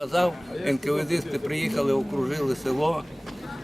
Казав, НКВДисти приїхали, окружили село.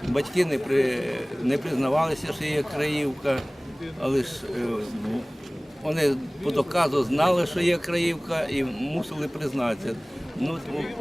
Батьки не, при, не признавалися, що є краївка, але ж е, вони по доказу знали, що є краївка і мусили признатися. Ну,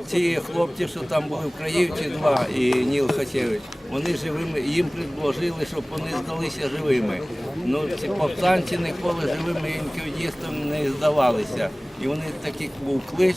ці хлопці, що там були в Краївці, два і Ніл Хасєвич, вони живими, їм предложили, щоб вони здалися живими. Ну, ці повстанці ніколи живими інквідістам не здавалися. І вони такий був клич,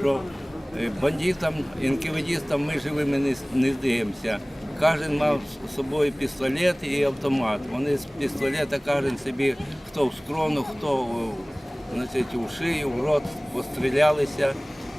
що Бандитам, НКВДистам ми живими не, не здаємося. Кожен мав з собою пістолет і автомат. Вони з пістолета кожен собі хто в скрону, хто значить, у шию, в рот пострілялися.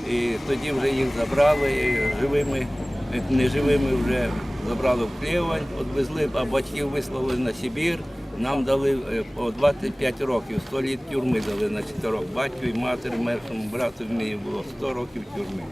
І тоді вже їх забрали і живими, е, неживими вже забрали в Клєвань, відвезли, а батьків вислали на Сибір. Нам дали е, по 25 років, 100 літ тюрми дали на чотирьох. Батько і матір, мершому брату мені було 100 років тюрми.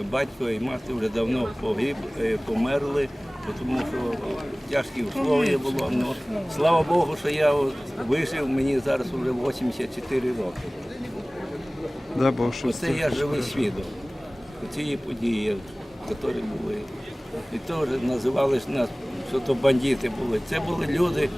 Е, Батько і мати вже давно погиб, е, померли, тому що тяжкі условия було. Ну, слава Богу, що я вижив, мені зараз вже 84 роки. Дай Бог, що Оце я живий свідок цієї події, які були. І теж називали ж нас, що то бандити були. Це були люди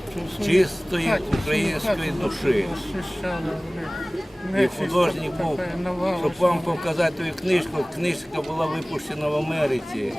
чистої української душі. І художник був, щоб вам показати ту книжку, книжка була випущена в Америці.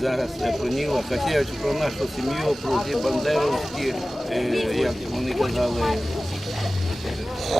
Зараз про Ніла Хасєвич, про нашу сім'ю, про ті бандерівські, е, як вони казали,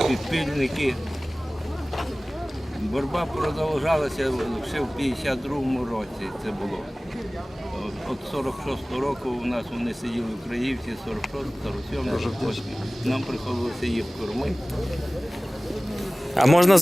підпільники. Боротьба продовжалася ще в 52-му році. Це було. От 46-го року у нас вони сиділи в Краївці, 46 47 48 Нам приходилося їх кормити. А можна